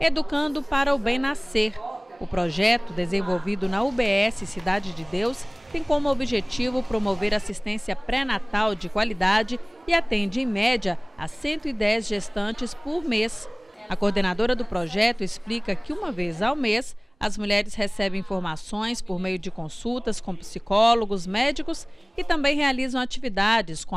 Educando para o Bem Nascer. O projeto, desenvolvido na UBS Cidade de Deus, tem como objetivo promover assistência pré-natal de qualidade e atende, em média, a 110 gestantes por mês. A coordenadora do projeto explica que, uma vez ao mês, as mulheres recebem informações por meio de consultas com psicólogos, médicos e também realizam atividades com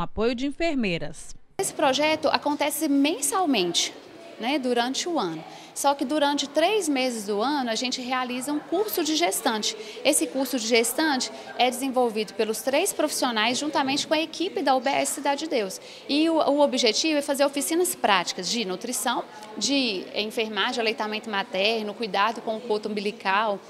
apoio de enfermeiras. Esse projeto acontece mensalmente né, durante o ano. Só que durante três meses do ano a gente realiza um curso de gestante. Esse curso de gestante é desenvolvido pelos três profissionais juntamente com a equipe da UBS Cidade de Deus. E o, o objetivo é fazer oficinas práticas de nutrição, de enfermagem, aleitamento materno, cuidado com o coto umbilical,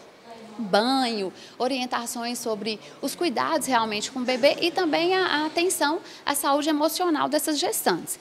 banho, orientações sobre os cuidados realmente com o bebê e também a, a atenção à saúde emocional dessas gestantes.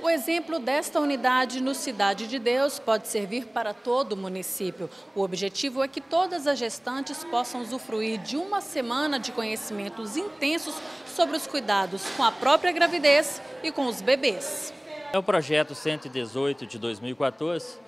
O exemplo desta unidade no Cidade de Deus pode servir para todo o município. O objetivo é que todas as gestantes possam usufruir de uma semana de conhecimentos intensos sobre os cuidados com a própria gravidez e com os bebês. É o projeto 118 de 2014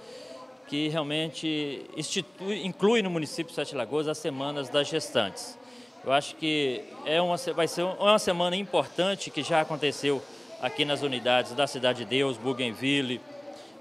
que realmente institui, inclui no município de Sete Lagoas as semanas das gestantes. Eu acho que é uma, vai ser uma semana importante que já aconteceu aqui nas unidades da Cidade de Deus, Bougainville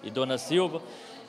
e Dona Silva,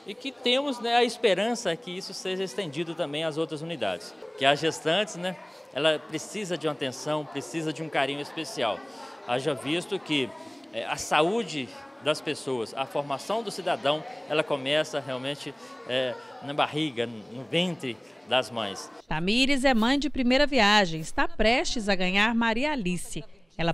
e que temos né, a esperança que isso seja estendido também às outras unidades. Que as gestantes, né, ela precisa de uma atenção, precisa de um carinho especial. Haja visto que é, a saúde das pessoas, a formação do cidadão, ela começa realmente é, na barriga, no ventre das mães. Tamires é mãe de primeira viagem, está prestes a ganhar Maria Alice. Ela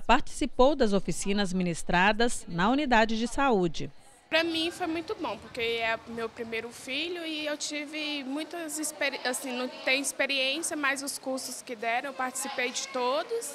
participou das oficinas ministradas na unidade de saúde. Para mim foi muito bom, porque é meu primeiro filho e eu tive muitas assim, não tenho experiência, mas os cursos que deram, eu participei de todos.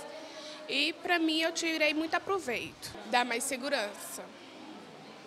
E para mim eu tirei muito aproveito, dá mais segurança.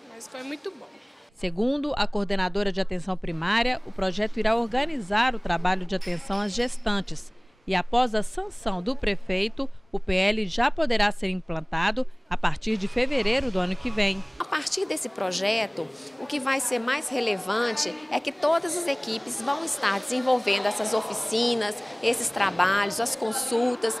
Mas foi muito bom. Segundo a coordenadora de atenção primária, o projeto irá organizar o trabalho de atenção às gestantes, e após a sanção do prefeito, o PL já poderá ser implantado a partir de fevereiro do ano que vem. A partir desse projeto, o que vai ser mais relevante é que todas as equipes vão estar desenvolvendo essas oficinas, esses trabalhos, as consultas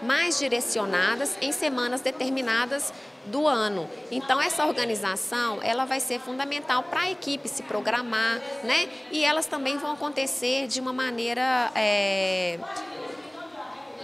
mais direcionadas em semanas determinadas do ano. Então essa organização, ela vai ser fundamental para a equipe se programar, né? E elas também vão acontecer de uma maneira é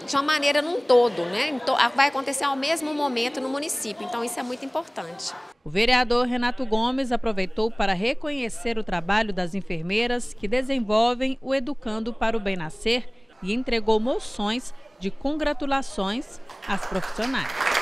de uma maneira num todo, né? Então, vai acontecer ao mesmo momento no município, então isso é muito importante. O vereador Renato Gomes aproveitou para reconhecer o trabalho das enfermeiras que desenvolvem o Educando para o Bem Nascer e entregou moções de congratulações às profissionais.